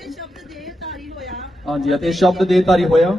ਅਤੇ जी ਅਤੇ ਸ਼ਬਦ ਦੇ ਧਾਰੀ ਹੋਇਆ।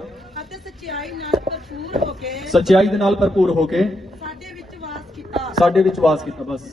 ਅਤੇ ਸਚਾਈ ਨਾਲ ਭਰਪੂਰ ਹੋ ਕੇ ਸਚਾਈ ਦੇ ਨਾਲ ਭਰਪੂਰ ਹੋ ਕੇ ਸਾਡੇ ਵਿੱਚ ਵਾਸ ਕੀਤਾ। ਸਾਡੇ ਵਿੱਚ ਵਾਸ ਕੀਤਾ ਬਸ।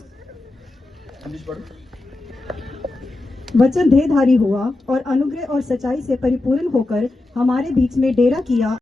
वचन देहधारी हुआ और अनुग्रह और सच्चाई से परिपूर्ण होकर हमारे बीच में डेरा किया।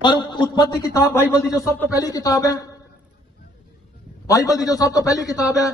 और उत्पत्ति किताब बाइबल की जो सब तो पहली किताब है बाइबल की जो सब तो पहली किताब है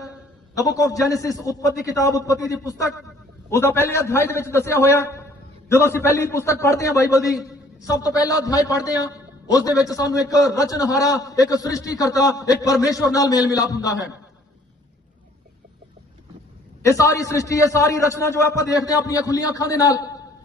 बुक ऑफ़ जेनेसिस उत्पत्ति किताब उत्पत्ति की पुस्तक ਪੁਸਤਕ ਉਸ ਦਾ ਪਹਿਲੇ ਅਧਿਆਇ ਦੇ ਵਿੱਚ ਦੱਸਿਆ ਹੋਇਆ ਜਦੋਂ ਅਸੀਂ ਪਹਿਲੀ ਪੁਸਤਕ ਪੜ੍ਹਦੇ ਹਾਂ ਬਾਈਬਲ ਦੀ ਸਭ ਤੋਂ ਪਹਿਲਾ ਅਧਿਆਇ ਪੜ੍ਹਦੇ ਹਾਂ ਉਸ ਦੇ ਵਿੱਚ ਸਾਨੂੰ ਇੱਕ ਰਚਨਹਾਰਾ ਇੱਕ ਸ੍ਰਿਸ਼ਟੀਕਰਤਾ ਇੱਕ ਪਰਮੇਸ਼ਵਰ ਨਾਲ ਮੇਲ ਮਿਲਾਪ ਹੁੰਦਾ ਹੈ। ਇਹ ਸਾਰੀ ਸ੍ਰਿਸ਼ਟੀ ਇਹ ਸਾਰੀ ਰਚਨਾ ਜੋ ਆਪਾਂ ਦੇਖਦੇ ਹਾਂ ਆਪਣੀਆਂ ਖੁੱਲੀਆਂ ਅੱਖਾਂ ਦੇ ਨਾਲ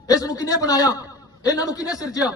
ਇਸ ਨੂੰ ਕਿਹਨੇ ਬਣਾਇਆ? ਇਹਨਾਂ ਨੂੰ ਕਿਹਨੇ ਸਿਰਜਿਆ?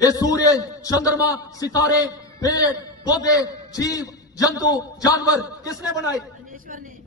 ਇਹ ਸੂਰਜ ਚੰ드ਰਮਾ ਸਿਤਾਰੇ ਪੇੜ ਪੌਦੇ ਜੀਵ ਜੰਤੂ ਜਾਨਵਰ ਕਿਸਨੇ ਬਣਾਏ? ਪਰਮੇਸ਼ਵਰ ਨੇ।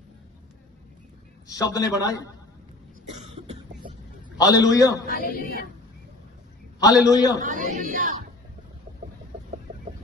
ਸ਼ਬਦ ਨੇ ਬਣਾਏ। ਹਾਲੇਲੂਇਆ ਹਾਲੇਲੂਇਆ ਹਾਲੇਲੂਇਆ ਹਾਲੇਲੂਇਆ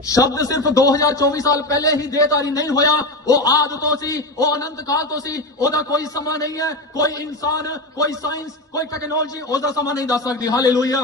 ਸ਼ਬਦ ਸਿਰਫ 2024 ਸਾਲ ਪਹਿਲੇ ਹੀ ਦੇਹਧਾਰੀ ਨਹੀਂ ਹੋਇਆ। ਉਹ ਆਦ ਤੋਂ ਸੀ, ਉਹ ਅਨੰਤ ਕਾਲ ਤੋਂ ਸੀ। ਉਹਦਾ ਕੋਈ ਸਮਾਂ ਨਹੀਂ ਹੈ। ਕੋਈ ਇਨਸਾਨ, ਕੋਈ ਸਾਇੰਸ, ਕੋਈ ਟੈਕਨੋਲੋਜੀ ਉਹਦਾ ਸਮਾਂ ਨਹੀਂ ਦੱਸ ਸਕਦੀ। ਹਾਲੇਲੂਇਆ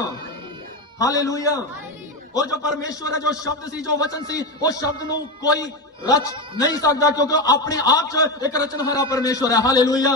ਹਾਲੇਲੂਇਆ ਉਹ ਜੋ ਪਰਮੇਸ਼ਵਰ ਹੈ, ਜੋ ਸ਼ਬਦ ਸੀ, ਜੋ ਵਚਨ ਸੀ, ਉਹ ਸ਼ਬਦ ਨੂੰ ਕੋਈ ਰਚ ਨਹੀਂ ਸਕਦਾ, ਕਿਉਂਕਿ ਉਹ ਆਪਣੇ ਆਪ 'ਚ ਇੱਕ ਰਚਨਹਾਰਾ ਪਰਮੇਸ਼ਵਰ ਹੈ। ਹਾਲੇਲੂਇਆ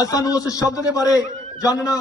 ਅੱਜ ਸਾਨੂੰ ਉਸ ਸ਼ਬਦ ਦੇ ਬਾਰੇ ਜਾਣਨਾ,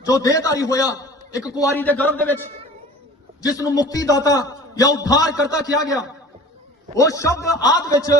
ਜੋ ਦੇਹਧਾਰੀ ਹੋਇਆ ਇੱਕ ਕੁਆਰੀ ਦੇ ਗਰਭ ਦੇ ਵਿੱਚ, ਜਿਸ ਨੂੰ ਮੁਕਤੀ ਦਾਤਾ ਜਾਂ ਉਧਾਰ ਕਰਤਾ ਕਿਹਾ ਗਿਆ। ਉਹ ਸ਼ਬਦ ਆਦ ਵਿੱਚ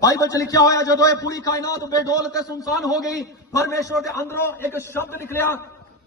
ਬਾਈਬਲ 'ਚ ਲਿਖਿਆ ਹੋਇਆ, ਜਦੋਂ ਇਹ ਪੂਰੀ ਕਾਇਨਾਤ ਬੇਡੋਲ ਤੇ ਸੁਨਸਾਨ ਹੋ ਗਈ, ਪਰਮੇਸ਼ਵਰ ਦੇ ਅੰਦਰੋਂ ਇੱਕ ਸ਼ਬਦ ਨਿਕਲਿਆ।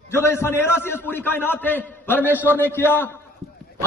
ਜਦੋਂ ਇਹ ਸਨੇਰਾ ਸੀ ਇਸ ਪੂਰੀ ਕਾਇਨਾਤ ਤੇ, ਪਰਮੇਸ਼ਵਰ ਨੇ ਕਿਹਾ,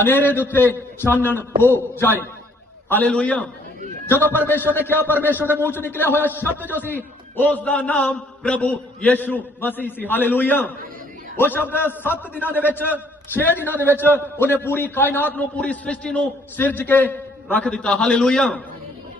ਹਨੇਰੇ ਦੇ ਉੱਤੇ ਚਾਨਣ ਹੋ ਜਾਏ। ਹਾਲੇਲੂਇਆ ਜਦੋਂ ਪਰਮੇਸ਼ਵਰ ਨੇ ਕਿਹਾ, ਪਰਮੇਸ਼ਵਰ ਦੇ ਮੂੰਹ ਚ ਨਿਕਲਿਆ ਹੋਇਆ ਸ਼ਬਦ ਜੋ ਸੀ ਉਸ ਦਾ ਨਾਮ ਪ੍ਰਭੂ ਯੀਸ਼ੂ ਮਸੀਹ ਸੀ। ਹਾਲੇਲੂਇਆ ਉਹ ਸ਼ਬਦ 7 ਦਿਨਾਂ ਦੇ ਵਿੱਚ 6 ਦਿਨਾਂ ਦੇ ਵਿੱਚ ਉਹਨੇ ਪੂਰੀ ਕਾਇਨਾਤ ਨੂੰ, ਪੂਰੀ ਸ੍ਰਿਸ਼ਟੀ ਨੂੰ ਸਿਰਜ ਕੇ ਰੱਖ ਦਿੱਤਾ। ਹਾਲੇਲੂਇਆ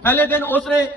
ਪਹਿਲੇ ਦਿਨ ਉਸਨੇ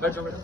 ਬੈਠੋ ਬੈਠੋ।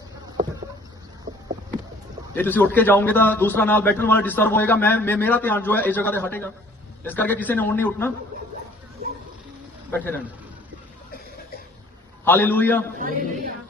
ਜੇ ਤੁਸੀਂ ਉੱਠ ਕੇ ਜਾਓਗੇ ਤਾਂ ਦੂਸਰਾ ਨਾਲ ਬੈਠਣ ਵਾਲਾ ਡਿਸਟਰਬ ਹੋਏਗਾ। ਮੈਂ ਮੈਂ- ਮੇਰਾ ਧਿਆਨ ਜੋ ਹੈ, ਇਸ ਜਗ੍ਹਾ ਤੇ ਹਟੇਗਾ। ਇਸ ਕਰਕੇ ਕਿਸੇ ਨੇ ਹੁਣ ਨਹੀਂ ਉੱਠਣਾ। ਬੈਠੇ ਰਹਿਣਾ। ਹਾਲੇਲੂਇਆ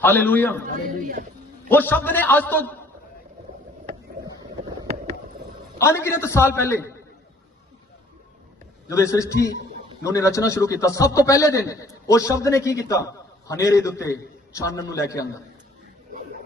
ਹਾਲੇਲੂਇਆ ਉਹ ਸ਼ਬਦ ਨੇ ਅੱਜ ਤੋਂ ਅਣਗਿਣਤ ਸਾਲ ਪਹਿਲੇ ਜਦੋਂ ਇਹ ਸ੍ਰਿਸ਼ਟੀ ਨੂੰ ਨੇ ਰਚਨਾ ਸ਼ੁਰੂ ਕੀਤਾ ਸਭ ਤੋਂ ਪਹਿਲੇ ਦਿਨ ਉਹ ਸ਼ਬਦ ਨੇ ਕੀ ਕੀਤਾ? ਹਨੇਰੇ ਦੇ ਉੱਤੇ ਚਾਨਣ ਨੂੰ ਲੈ ਕੇ ਆਂਦਾ।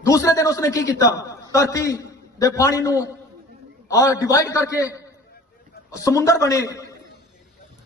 ਦੂਸਰੇ ਦਿਨ ਉਸਨੇ ਕੀ ਕੀਤਾ? ਧਰਤੀ ਦੇ ਪਾਣੀ ਨੂੰ ਔਰ ਡਿਵਾਈਡ ਕਰਕੇ ਸਮੁੰਦਰ ਬਣੇ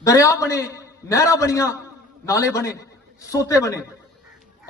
ਦਰਿਆ ਬਣੇ ਨਹਿਰਾਂ ਬਣੀਆਂ ਨਾਲੇ ਬਣੇ ਸੋਤੇ ਬਣੇ।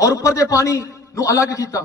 ਔਰ ਉੱਪਰ ਦੇ ਪਾਣੀ ਨੂੰ ਅਲੱਗ ਕੀਤਾ?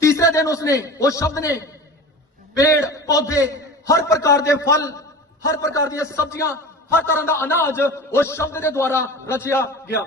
ਤੀਸਰੇ ਦਿਨ ਉਸਨੇ ਉਸ ਸ਼ਬਦ ਨੇ, ਪੇੜ, ਪੌਦੇ, ਹਰ ਪ੍ਰਕਾਰ ਦੇ ਫਲ, ਹਰ ਪ੍ਰਕਾਰ ਦੀਆਂ ਸਬਜ਼ੀਆਂ, ਹਰ ਤਰ੍ਹਾਂ ਦਾ ਅਨਾਜ ਉਸ ਸ਼ਬਦ ਦੇ ਦੁਆਰਾ ਰਚਿਆ ਗਿਆ।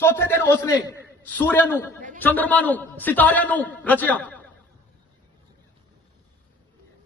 ਚੌਥੇ ਦਿਨ ਉਸਨੇ ਸੂਰਜ ਨੂੰ ਚੰ드ਰਮਾ ਨੂੰ, ਸਿਤਾਰਿਆਂ ਨੂੰ ਰਚਿਆ।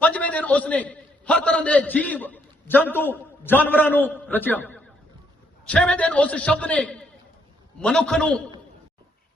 ਪੰਜਵੇਂ ਦਿਨ ਉਸਨੇ ਹਰ ਤਰ੍ਹਾਂ ਦੇ ਜੀਵ, ਜੰਤੂ, ਜਾਨਵਰਾਂ ਨੂੰ ਰਚਿਆ। ਛੇਵੇਂ ਦਿਨ ਉਸ ਸ਼ਬਦ ਨੇ ਮਨੁੱਖ ਨੂੰ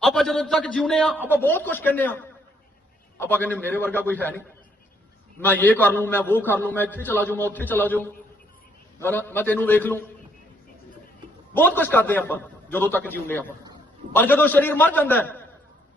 ਆਪਾਂ ਜਦੋਂ ਤੱਕ ਜਿਉਂਦੇ ਆ, ਆਪਾਂ ਬਹੁਤ ਕੁਝ ਕਹਿੰਦੇ ਆ। ਆਪਾਂ ਕਹਿੰਦੇ, ਮੇਰੇ ਵਰਗਾ ਕੋਈ ਹੈ ਨਹੀਂ। ਮੈਂ ਇਹ ਕਰ ਲੂੰ ਮੈਂ ਉਹ ਕਰ ਲੂੰ ਮੈਂ ਇੱਥੇ ਚਲਾ ਜਾਊਂ, ਮੈਂ ਉੱਥੇ ਚਲਾ ਜਾਊਂ। ਮੈਂ ਤੈਨੂੰ ਵੇਖ ਲੂੰ ਬਹੁਤ ਕੁਝ ਕਰਦੇ ਆਪਾਂ, ਜਦੋਂ ਤੱਕ ਜਿਉਂਦੇ ਆਪਾਂ। ਪਰ ਜਦੋਂ ਸਰੀਰ ਮਰ ਜਾਂਦਾ ਹੈ,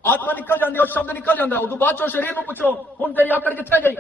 ਆਤਮਾ ਨਿਕਲ ਜਾਂਦੀ ਹੈ, ਉਹ ਸ਼ਬਦ ਨਿਕਲ ਜਾਂਦਾ ਹੈ। ਉਦੋਂ ਬਾਅਦ ਚੋਂ ਸਰੀਰ ਨੂੰ ਪੁੱਛੋ, ਹੁਣ ਤੇਰੀ ਆਕੜ ਕਿੱਥੇ ਗਈ?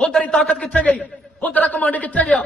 ਹੁਣ ਤੇਰੀ ਤਾਕਤ ਕਿੱਥੇ ਗਈ? ਹੁਣ ਤੇਰਾ ਕਮਾਂਡ ਕਿੱਥੇ ਗਿਆ?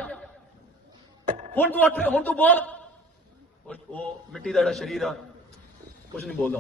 ਹੁਣ ਤੂੰ ਉੱਠ, ਹੁਣ ਤੂੰ ਬੋਲ ਉਹ- ਮਿੱਟੀ ਦਾ ਜਿਹੜਾ ਸਰੀਰ ਆ ਕੁਝ ਨਹੀਂ ਬੋਲਦਾ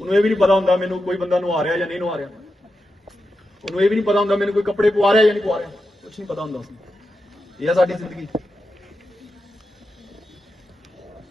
ਉਹਨੂੰ ਇਹ ਵੀ ਨਹੀਂ ਪਤਾ ਹੁੰਦਾ ਮੈਨੂੰ ਕੋਈ ਬੰਦਾ ਨੂੰ ਆ ਰਿਹਾ ਜਾਂ ਨਹੀਂ ਨੂੰ ਆ ਰਿਹਾ। ਉਹਨੂੰ ਇਹ ਵੀ ਨਹੀਂ ਪਤਾ ਹੁੰਦਾ ਮੈਨੂੰ ਕੋਈ ਕੱਪੜੇ ਪਵਾ ਰਿਹਾ ਜਾਂ ਨਹੀਂ ਪਵਾ ਰਿਹਾ। ਕੁਝ ਨਹੀਂ ਪਤਾ ਹੁੰਦਾ ਉਸਨੂੰ। ਇਹ ਆ ਸਾਡੀ ਜ਼ਿੰਦਗੀ।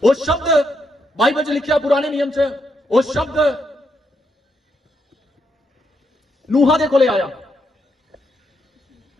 ਉਹ ਸ਼ਬਦ ਬਾਈਬਲ 'ਚ ਲਿਖਿਆ ਪੁਰਾਣੇ ਨਿਯਮ 'ਚ, ਉਹ ਸ਼ਬਦ ਨੂਹਾ ਦੇ ਕੋਲੇ ਆਇਆ।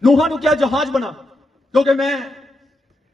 ਨੂਹਾ ਨੂੰ ਕਿਹਾ ਜਹਾਜ਼ ਬਣਾ, ਕਿਉਂਕਿ ਮੈਂ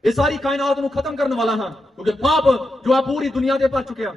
ਇਹ ਸਾਰੀ ਕਾਇਨਾਤ ਨੂੰ ਖਤਮ ਕਰਨ ਵਾਲਾ ਹਾਂ, ਕਿਉਂਕਿ ਪਾਪ ਜੋ ਆ ਪੂਰੀ ਦੁਨੀਆ ਤੇ ਭਰ ਚੁੱਕਿਆ।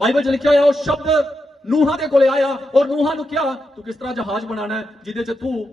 ਬਾਈਬਲ 'ਚ ਲਿਖਿਆ ਹੋਇਆ, ਉਹ ਸ਼ਬਦ ਨੂਹਾ ਦੇ ਕੋਲੇ ਆਇਆ ਔਰ ਨੂਹਾਂ ਨੂੰ ਕਿਹਾ, ਤੂੰ ਕਿਸ ਤਰ੍ਹਾਂ ਜਹਾਜ਼ ਬਣਾਣਾ ਹੈ, ਜਿਹਦੇ 'ਚ ਤੂੰ,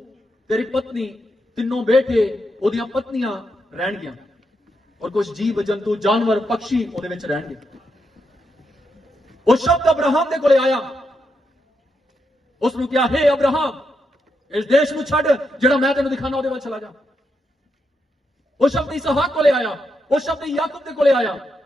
ਤੇਰੀ ਪਤਨੀ, ਤਿੰਨੋਂ ਬੇਟੇ, ਉਹਦੀਆਂ ਪਤਨੀਆਂ ਰਹਿਣਗੀਆਂ। ਔਰ ਕੁਝ ਜੀਵ, ਜੰਤੂ, ਜਾਨਵਰ ਪੰਛੀ ਉਹਦੇ ਵਿੱਚ ਰਹਿਣਗੇ। ਉਹ ਸ਼ਬਦ ਅਬਰਾਹਮ ਦੇ ਕੋਲੇ ਆਇਆ। ਉਸ ਨੂੰ ਕਿਹਾ, ਹੈ ਅਬਰਾਹਮ, ਇਸ ਦੇਸ਼ ਨੂੰ ਛੱਡ, ਜਿਹੜਾ ਮੈਂ ਤੈਨੂੰ ਦਿਖਾਣਾ ਉਹਦੇ ਵੱਲ ਚਲਾ ਜਾ। ਉਹ ਸ਼ਬਦ ਇਸਹਾਕ ਕੋਲੇ ਆਇਆ। ਉਹ ਸ਼ਬਦ ਯਾਕੂਬ ਦੇ ਕੋਲੇ ਆਇਆ।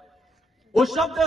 ਉਹ ਸ਼ਬਦ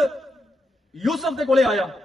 ਯੂਸਫ ਦੇ ਕੋਲੇ ਆਇਆ।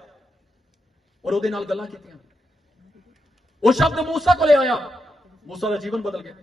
ਔਰ ਉਹਦੇ ਨਾਲ ਗੱਲਾਂ ਕੀਤੀਆਂ। ਉਹ ਸ਼ਬਦ ਮੂਸਾ ਕੋਲੇ ਆਇਆ। ਮੂਸਾ ਦਾ ਜੀਵਨ ਬਦਲ ਗਿਆ।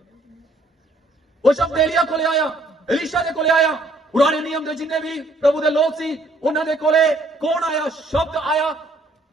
ਉਹ ਸ਼ਬਦ ਏਲੀਆ ਕੋਲੇ ਆਇਆ। elisha ਦੇ ਕੋਲੇ ਆਇਆ। ਪੁਰਾਣੇ ਨਿਯਮ ਦੇ ਜਿੰਨੇ ਵੀ ਪ੍ਰਭੂ ਦੇ ਲੋਕ ਸੀ, ਉਹਨਾਂ ਦੇ ਕੋਲੇ ਕੌਣ ਆਇਆ? ਸ਼ਬਦ ਆਇਆ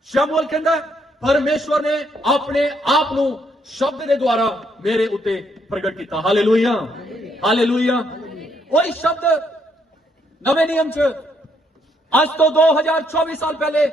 ਸ਼ਮੂਅਲ ਕਹਿੰਦਾ ਪਰਮੇਸ਼ਵਰ ਨੇ ਆਪਣੇ ਆਪ ਨੂੰ ਸ਼ਬਦ ਦੇ ਦੁਆਰਾ ਮੇਰੇ ਉੱਤੇ ਪ੍ਰਗਟ ਕੀਤਾ। ਹਾਲੇਲੂਇਆ। ਹਾਲੇਲੂਇਆ ਉਹੀ ਸ਼ਬਦ ਨਵੇਂ ਨਿਯਮ ਚ ਅੱਜ ਤੋਂ 2024 ਸਾਲ ਪਹਿਲੇ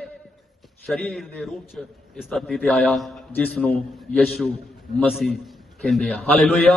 ਸਰੀਰ ਦੇ ਰੂਪ ਚ ਇਸ ਧਰਤੀ ਤੇ ਆਇਆ ਜਿਸ ਨੂੰ ਯਿਸੂ ਮਸੀਹ ਕਹਿੰਦੇ ਆ ਹਾਲੇਲੂਇਆ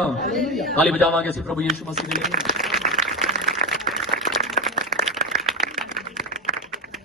ਹਾਲੇ ਵਜਾਵਾਂਗੇ ਅਸੀਂ ਪ੍ਰਭੂ ਯਿਸੂ ਮਸੀਹ ਦੇ ਲਈ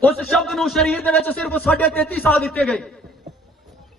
ਉਸ ਸ਼ਬਦ ਨੂੰ ਸਰੀਰ ਦੇ ਵਿੱਚ ਸਿਰਫ 33 ਸਾਲ ਦਿੱਤੇ ਗਏ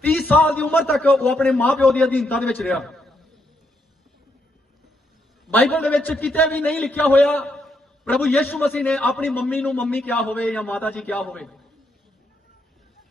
30 ਸਾਲ ਦੀ ਉਮਰ ਤੱਕ ਉਹ ਆਪਣੇ ਮਾਪਿਓ ਦੀ ਅਧੀਨਤਾ ਦੇ ਵਿੱਚ ਰਿਹਾ ਬਾਈਬਲ ਦੇ ਵਿੱਚ ਕਿਤੇ ਵੀ ਨਹੀਂ ਲਿਖਿਆ ਹੋਇਆ ਪ੍ਰਭੂ ਯਿਸੂ ਮਸੀਹ ਨੇ ਆਪਣੀ ਮੰਮੀ ਨੂੰ ਮੰਮੀ ਕਿਹਾ ਹੋਵੇ ਜਾਂ ਮਾਤਾ ਜੀ ਕਿਹਾ ਹੋਵੇ।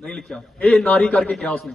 ਨਹੀਂ ਲਿਖਿਆ। ਇਹ ਨਾਰੀ ਕਰਕੇ ਕਿਹਾ ਉਸਨੇ।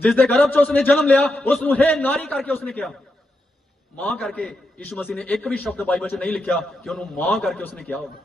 ਜਿਸ ਦੇ ਗਰਭ ਚ ਉਸਨੇ ਜਨਮ ਲਿਆ ਉਸ ਨੂੰ ਹੈ ਨਾਰੀ ਕਰਕੇ ਉਸਨੇ ਕਿਹਾ। ਮਾਂ ਕਰਕੇ ਯਿਸੂ ਮਸੀਹ ਨੇ ਇੱਕ ਵੀ ਸ਼ਬਦ ਬਾਈਬਲ 'ਚ ਨਹੀਂ ਲਿਖਿਆ ਕਿ ਉਹਨੂੰ ਮਾਂ ਕਰਕੇ ਉਸਨੇ ਕਿਹਾ ਹੋਵੇ।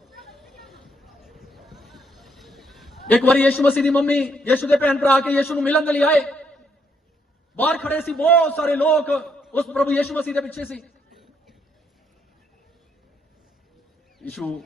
ਇੱਕ ਵਾਰੀ ਯਿਸੂ ਮਸੀਹ ਦੀ ਮੰਮੀ, ਯਿਸੂ ਦੇ ਭੈਣ ਭਰਾ ਕੇ ਯਿਸੂ ਨੂੰ ਮਿਲਣ ਦੇ ਲਈ ਆਏ। ਬਾਹਰ ਖੜੇ ਸੀ, ਬਹੁਤ ਸਾਰੇ ਲੋਕ ਉਸ ਪ੍ਰਭੂ ਯਿਸੂ ਮਸੀਹ ਦੇ ਪਿੱਛੇ ਸੀ। ਯਿਸੂ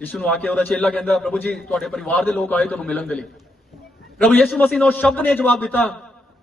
ਯਿਸੂ ਨੂੰ ਆ ਕੇ ਉਹਦਾ ਚੇਲਾ ਕਹਿੰਦਾ ਪ੍ਰਭੂ ਜੀ ਤੁਹਾਡੇ ਪਰਿਵਾਰ ਦੇ ਲੋਕ ਆਏ ਤੁਹਾਨੂੰ ਮਿਲਣ ਦੇ ਲਈ। ਪ੍ਰਭੂ ਯਿਸੂ ਮਸੀਹ ਨੇ ਉਸ ਸ਼ਬਦ ਨੇ ਜਵਾਬ ਦਿੱਤਾ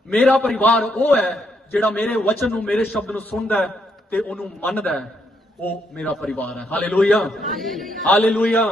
ਮੇਰਾ ਪਰਿਵਾਰ ਉਹ ਹੈ ਜਿਹੜਾ ਮੇਰੇ ਵਚਨ ਨੂੰ ਮੇਰੇ ਸ਼ਬਦ ਨੂੰ ਸੁਣਦਾ ਹੈ ਤੇ ਉਹਨੂੰ ਮੰਨਦਾ ਹੈ। ਉਹ ਮੇਰਾ ਪਰਿਵਾਰ ਹੈ। ਹਾਲੇਲੂਇਆ ਹਾਲੇਲੂਇਆ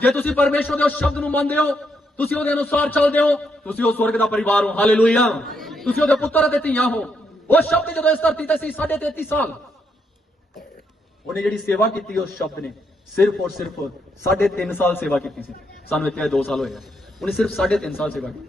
ਜੇ ਤੁਸੀਂ ਪਰਮੇਸ਼ਵਰ ਦੇ ਉਸ ਸ਼ਬਦ ਨੂੰ ਮੰਨਦੇ ਹੋ ਤੁਸੀਂ ਉਹਦੇ ਅਨੁਸਾਰ ਚੱਲਦੇ ਹੋ ਤੁਸੀਂ ਉਹ ਸਵਰਗ ਦਾ ਪਰਿਵਾਰ ਹੋ। ਹਾਲੇਲੂਇਆ ਤੁਸੀਂ ਉਹਦੇ ਪੁੱਤਰ ਅਤੇ ਧੀਆਂ ਹੋ। ਉਹ ਸ਼ਬਦ ਜਦੋਂ ਇਸ ਧਰਤੀ ਤੇ ਸੀ 33 ਸਾਲ। ਉਹਨੇ ਜਿਹੜੀ ਸੇਵਾ ਕੀਤੀ ਉਸ ਸ਼ਬਦ ਨੇ, ਸਿਰਫ ਔਰ ਸਿਰਫ 3.5 ਸਾਲ ਸੇਵਾ ਕੀਤੀ ਸੀ। ਸਾਨੂੰ ਇੱਥੇ 2 ਸਾਲ ਹੋਏ ਆ। ਉਹਨੇ ਸਿਰਫ 3.5 ਸਾਲ ਸੇਵਾ ਕੀਤੀ।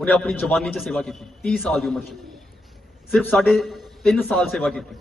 ਉਹਨੇ ਆਪਣੀ ਜਵਾਨੀ 'ਚ ਸੇਵਾ ਕੀਤੀ 30 ਸਾਲ ਦੀ ਉਮਰ 'ਚ। ਸਿਰਫ 3.5 ਸਾਲ ਸੇਵਾ ਕੀਤੀ।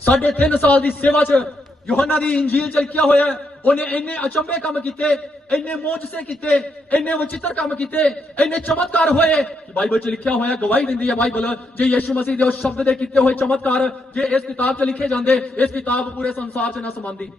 ਸਾਢੇ 3 ਸਾਲ ਦੀ ਸੇਵਾ 'ਚ ਯੋਹੰਨਾ ਦੀ ਇੰਜੀਲ 'ਚ ਲਿਖਿਆ ਹੋਇਆ ਉਹਨੇ ਇੰਨੇ ਅਚੰਭੇ ਕੰਮ ਕੀਤੇ, ਇੰਨੇ ਮੋਜਸੇ ਕੀਤੇ, ਇੰਨੇ ਵਿਚਿੱਤਰ ਕੰਮ ਕੀਤੇ, ਇੰਨੇ ਚਮਤਕਾਰ ਹੋਏ। ਬਾਈਬਲ 'ਚ ਲਿਖਿਆ ਹੋਇਆ, ਗਵਾਹੀ ਦਿੰਦੀ ਹੈ ਬਾਈਬਲ, ਜੇ ਯਿਸੂ ਮਸੀਹ ਦੇ ਉਸ ਸ਼ਬਦ ਦੇ ਕੀਤੇ ਹੋਏ ਚਮਤਕਾਰ, ਜੇ ਇਸ ਕਿਤਾਬ 'ਚ ਲਿਖੇ ਜਾਂਦੇ, ਇਸ ਕਿਤਾਬ ਪੂਰੇ ਸੰਸਾਰ 'ਚ ਨਾ ਸਮਾਂਦੀ।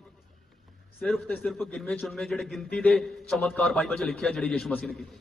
ਸਿਰਫ ਤੇ ਸਿਰਫ ਗਿਣਵੇਂ ਚੁਣਵੇਂ ਜਿਹੜੇ ਗਿਣਤੀ ਦੇ ਚਮਤਕਾਰ ਬਾਈਬਲ 'ਚ ਲਿਖਿਆ, ਜਿਹੜੇ ਯਿਸੂ ਮਸੀਹ ਨੇ ਕੀਤੇ।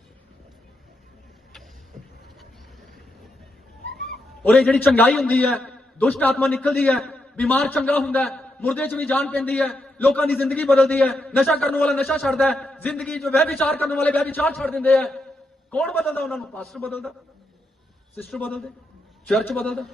ਔਰ ਇਹ ਜਿਹੜੀ ਚੰਗਾਈ ਹੁੰਦੀ ਹੈ, ਦੁਸ਼ਟ ਆਤਮਾ ਨਿਕਲਦੀ ਹੈ, ਬਿਮਾਰ ਚੰਗਾ ਹੁੰਦਾ ਹੈ, ਮੁਰਦੇ 'ਚ ਵੀ ਜਾਨ ਪੈਂਦੀ ਹੈ ਲੋਕਾਂ ਦੀ ਜ਼ਿੰਦਗੀ ਬਦਲਦੀ ਹੈ, ਨਸ਼ਾ ਕਰਨ ਵਾਲਾ ਨਸ਼ਾ ਛੱਡਦਾ ਹੈ, ਜ਼ਿੰਦਗੀ 'ਚ ਵਿਚਾਰ ਕਰਨ ਵਾਲੇ ਵਿਚਾਰ ਛੱਡ ਦਿੰਦੇ ਆ। ਕੌਣ ਬਦਲਦਾ ਉਹਨਾਂ ਨੂੰ? ਪਾਸਟਰ ਬਦਲਦਾ, ਸਿਸਟਰ ਬਦਲਦੇ, ਚਰਚ ਬਦਲਦਾ।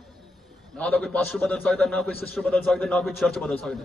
ਨਾ ਤਾਂ ਕੋਈ ਪਾਸਟਰ ਬਦਲ ਸਕਦਾ, ਨਾ ਕੋਈ ਸਿਸਟਰ ਬਦਲ ਸਕਦਾ, ਨਾ ਕੋਈ ਚਰਚ ਬਦਲ ਸਕਦਾ।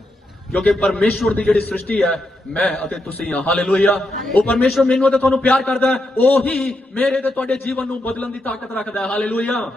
ਕਿਉਂਕਿ ਪਰਮੇਸ਼ਵਰ ਦੀ ਜਿਹੜੀ ਸ੍ਰਿਸ਼ਟੀ ਹੈ, ਮੈਂ ਅਤੇ ਤੁਸੀਂ ਹਾਂ। ਹਾਲੇਲੂਇਆ ਉਹ ਪਰਮੇਸ਼ਵਰ ਮੈਨੂੰ ਤੇ ਤੁਹਾਨੂੰ ਪਿਆਰ ਕਰਦਾ ਹੈ। ਉਹੀ ਮੇਰੇ ਤੇ ਤੁਹਾਡੇ ਜੀਵਨ ਨੂੰ ਬਦਲਣ ਦੀ ਤਾਕਤ ਰੱਖਦਾ ਹੈ। ਹਾਲੇਲੂਇਆ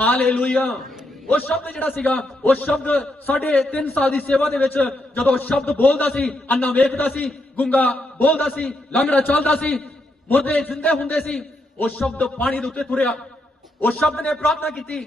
ਹਾਲੇਲੂਇਆ ਉਹ ਸ਼ਬਦ ਜਿਹੜਾ ਸੀਗਾ, ਉਹ ਸ਼ਬਦ ਸਾਡੇ 3 ਸਾਲ ਦੀ ਸੇਵਾ ਦੇ ਵਿੱਚ ਜਦੋਂ ਸ਼ਬਦ ਬੋਲਦਾ ਸੀ, ਅੰਨਾ ਵੇਖਦਾ ਸੀ, ਗੁੰਗਾ ਬੋਲਦਾ ਸੀ, ਲੰਗੜਾ ਚੱਲਦਾ ਸੀ, ਮੁਰਦੇ ਜਿੰਦੇ ਹੁੰਦੇ ਸੀ, ਉਹ ਸ਼ਬਦ ਪਾਣੀ ਦੇ ਉੱਤੇ ਤੁਰਿਆ। ਉਹ ਸ਼ਬਦ ਨੇ ਪ੍ਰਾਰਥਨਾ ਕੀਤੀ,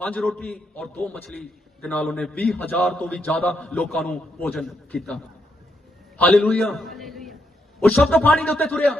ਪੰਜ ਰੋਟੀ ਔਰ ਦੋ ਮੱਛਲੀ, ਦੇ ਨਾਲ ਉਹਨੇ 20000 ਤੋਂ ਵੀ ਜ਼ਿਆਦਾ ਲੋਕਾਂ ਨੂੰ ਭੋਜਨ ਕੀਤਾ। ਹਾਲੇਲੂਇਆ। ਉਹ ਸ਼ਬਦ ਪਾਣੀ ਦੇ ਉੱਤੇ ਤੁਰਿਆ।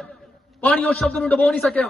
ਪਾਣੀ ਉਹ ਸ਼ਬਦ ਨੂੰ ਡਬੋ ਨਹੀਂ ਸਕਿਆ।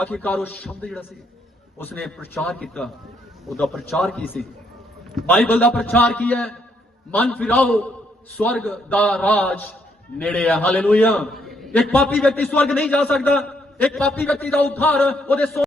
ਆਖਿਰਕਾਰ ਉਹ ਸ਼ਬਦ ਜਿਹੜਾ ਸੀ ਉਸਨੇ ਪ੍ਰਚਾਰ ਕੀਤਾ। ਉਹਦਾ ਪ੍ਰਚਾਰ ਕੀ ਸੀ? ਬਾਈਬਲ ਦਾ ਪ੍ਰਚਾਰ ਕੀ ਹੈ? ਮਨ ਫਿਰਾਓ, ਸਵਰਗ ਦਾ ਰਾਜ ਨੇੜੇ ਹੈ। ਹਾਲੇਲੂਇਆ। ਇੱਕ ਪਾਪੀ ਵਿਅਕਤੀ ਸਵਰਗ ਨਹੀਂ ਜਾ ਸਕਦਾ। ਇੱਕ ਪਾਪੀ ਵਿਅਕਤੀ ਦਾ ਉਧਾਰ ਉਹਦੇ